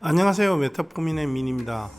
안녕하세요. 메타포민의 민입니다.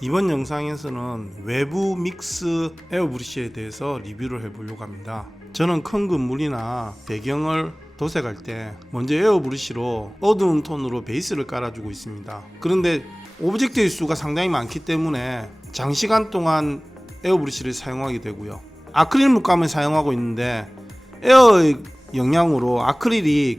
이번 영상에서는 외부 믹스 에어브러쉬에 대해서 리뷰를 해보려고 합니다. 저는 큰 건물이나 배경을 도색할 때 먼저 에어브러쉬로 어두운 톤으로 베이스를 깔아주고 있습니다. 그런데 오브젝트의 수가 상당히 많기 때문에 장시간 동안 에어브러쉬를 사용하게 되고요. 아크릴 물감을 사용하고 있는데 에어의 영향으로 아크릴이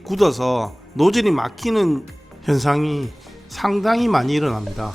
굳어서 노즐이 막히는 현상이 상당히 많이 일어납니다.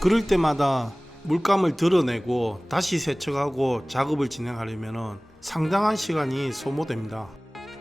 그럴 때마다 물감을 드러내고 다시 세척하고 작업을 진행하려면 상당한 시간이 소모됩니다.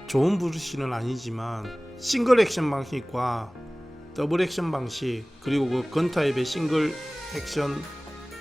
좋은 브러쉬는 아니지만 싱글 액션 방식과 더블 액션 방식 그리고 그 건타입의 싱글 액션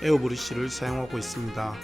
에어 브러쉬를 사용하고 있습니다.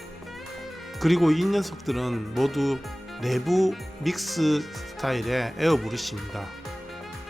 그리고 이 녀석들은 모두 내부 믹스 스타일의 에어 브러쉬입니다.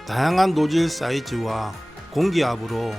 다양한 노즐 사이즈와 공기압으로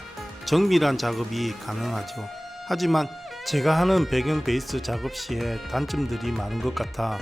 정밀한 작업이 가능하죠. 하지만 제가 하는 배경 베이스 작업 시에 단점들이 많은 것 같아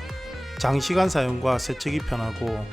장시간 사용과 세척이 편하고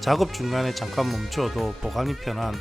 작업 중간에 잠깐 멈춰도 보관이 편한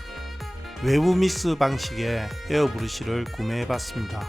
외부 믹스 방식의 에어 브러쉬를 구매해 봤습니다.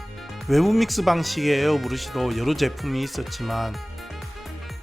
외부 믹스 방식의 에어 브러쉬도 여러 제품이 있었지만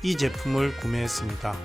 이 제품을 구매했습니다.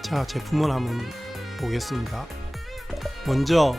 자, 제품을 한번 보겠습니다. 먼저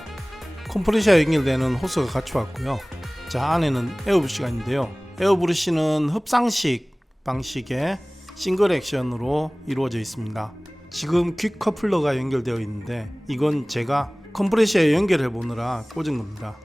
컴프레셔 연결되는 호스가 같이 왔고요. 자 안에는 에어브러쉬가 있는데요. 에어브러쉬는 흡상식 방식의 싱글 액션으로 이루어져 있습니다. 지금 퀵 커플러가 연결되어 있는데 이건 제가 컴프레셔에 연결해 보느라 꽂은 겁니다.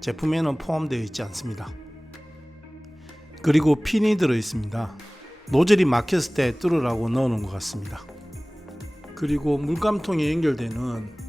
제품에는 포함되어 있지 않습니다. 그리고 핀이 들어 있습니다. 노즐이 막혔을 때 뚫으라고 넣어놓은 것 같습니다. 그리고 물감통에 연결되는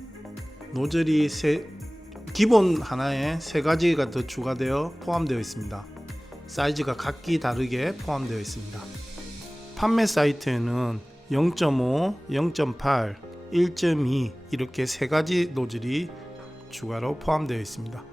노즐이 세, 기본 하나에 세 가지가 더 추가되어 포함되어 있습니다. 사이즈가 각기 다르게 포함되어 있습니다. 판매 사이트에는 0.5, 0.8, 1.2 이렇게 세 가지 노즐이 추가로 포함되어 있습니다.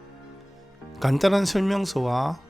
간단한 설명서와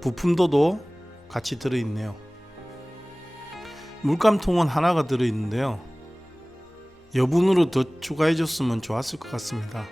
부품도도 같이 들어있네요. 물감통은 하나가 들어있는데요. 여분으로 더 추가해 줬으면 좋았을 것 같습니다.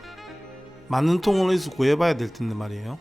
맞는 통을 어디서 구해봐야 될 텐데 말이에요.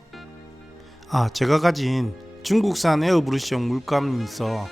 아, 제가 가진 중국산 에어브러쉬용 물감이 있어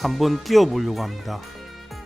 한번 끼워 보려고 합니다.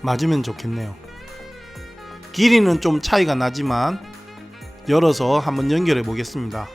맞으면 좋겠네요. 길이는 좀 차이가 나지만 열어서 한번 연결해 보겠습니다.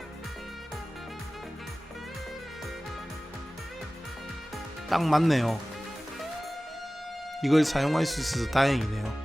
딱 맞네요. 이걸 사용할 수 있어서 다행이네요.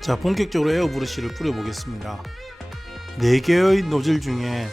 자 본격적으로 에어 브러쉬를 뿌려 보겠습니다. 4개의 노즐 중에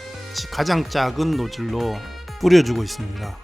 가장 작은 노즐로 뿌려주고 있습니다.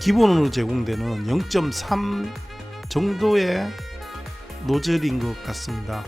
기본으로 제공되는 0.3 정도의 노즐인 것 같습니다.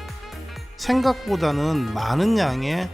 생각보다는 많은 양의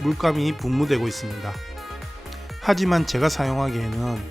물감이 분무되고 있습니다. 하지만 제가 사용하기에는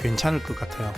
괜찮을 것 같아요.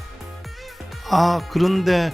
아 그런데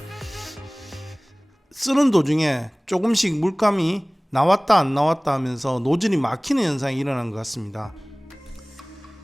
쓰는 도중에 조금씩 물감이 나왔다 안 나왔다 하면서 노즐이 막히는 현상이 일어난 것 같습니다.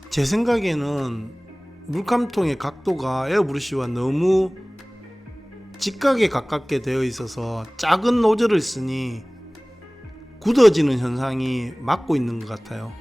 제 생각에는 물감통의 각도가 에어브러쉬와 너무 직각에 가깝게 되어 있어서 작은 노즐을 쓰니 굳어지는 현상이 막고 있는 것 같아요.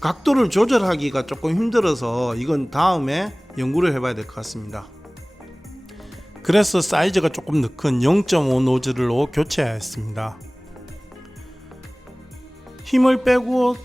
각도를 조절하기가 조금 힘들어서 이건 다음에 연구를 해봐야 될 것 같습니다. 그래서 사이즈가 조금 더큰0.5 노즐로 교체하였습니다. 힘을 빼고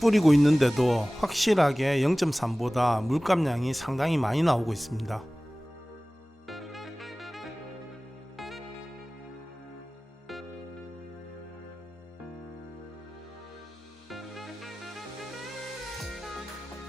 뿌리고 있는데도 확실하게 0.3보다 물감량이 상당히 많이 나오고 있습니다.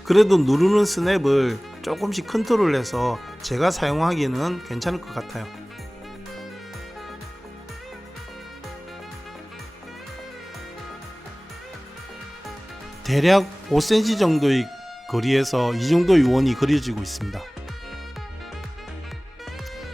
그래도 누르는 스냅을 조금씩 컨트롤해서 제가 사용하기에는 괜찮을 것 같아요. 대략 5cm 정도의 거리에서 이 정도의 원이 그려지고 있습니다.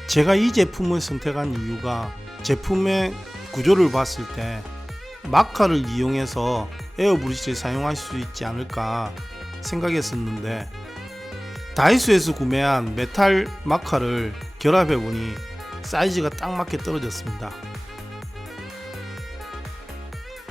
제가 이 제품을 선택한 이유가 제품의 구조를 봤을 때 마카를 이용해서 에어브러쉬를 사용할 수 있지 않을까 생각했었는데 다이소에서 구매한 메탈 마카를 결합해 보니 사이즈가 딱 맞게 떨어졌습니다.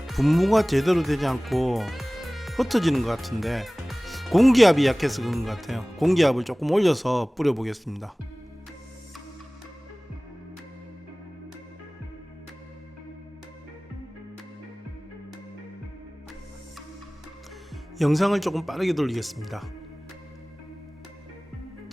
분무가 제대로 되지 않고 흩어지는 것 같은데 공기압이 약해서 그런 것 같아요. 공기압을 조금 올려서 뿌려 보겠습니다. 영상을 조금 빠르게 돌리겠습니다.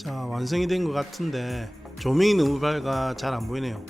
자 완성이 된 것 같은데 조명이 너무 밝아 잘 안 보이네요.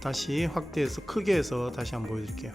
다시 확대해서 크게 해서 다시 한번 보여드릴게요.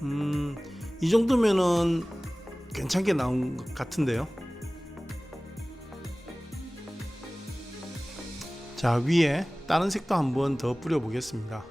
음, 이 정도면은 괜찮게 나온 것 같은데요. 자 위에 다른 색도 한번 더 뿌려 보겠습니다.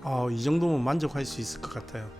아, 이 정도면 만족할 수 있을 것 같아요.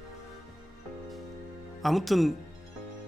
아무튼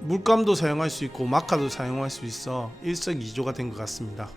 물감도 사용할 수 있고 마카도 사용할 수 있어 일석이조가 된 것 같습니다.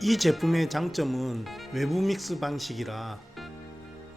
이 제품의 장점은 외부 믹스 방식이라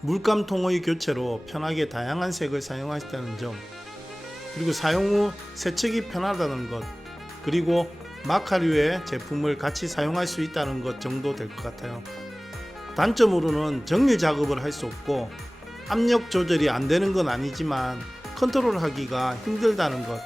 물감통의 교체로 편하게 다양한 색을 사용할 수 있다는 점 그리고 사용 후 세척이 편하다는 것 그리고 마카류의 제품을 같이 사용할 수 있다는 것 정도 될 것 같아요. 단점으로는 정밀 작업을 할 수 없고 압력 조절이 안 되는 건 아니지만 컨트롤 하기가 힘들다는 것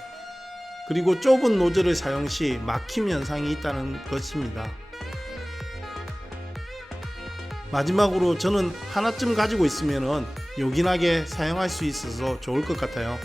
그리고 좁은 노즐을 사용 시 막힘 현상이 있다는 것입니다. 마지막으로 저는 하나쯤 가지고 있으면 요긴하게 사용할 수 있어서 좋을 것 같아요.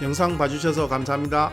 영상 봐주셔서 감사합니다.